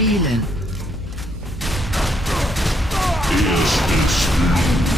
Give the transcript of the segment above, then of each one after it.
Spiele. Lage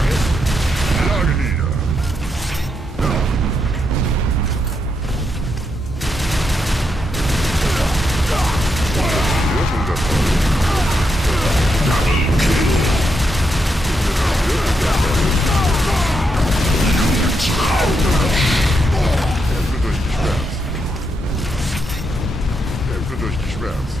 Kämpfe durch die Schmerzen.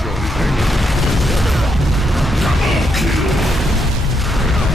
Schau die Dinge.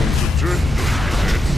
Um zu töten durchgesetzt.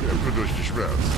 Kämpfe durch die Schmerzen.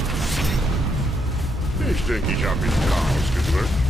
Ich denke, ich habe mich klar ausgedrückt.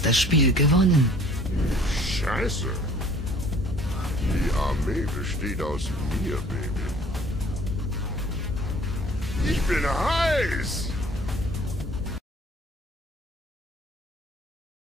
Hast das Spiel gewonnen. Scheiße. Die Armee besteht aus mir, Baby. Ich bin heiß.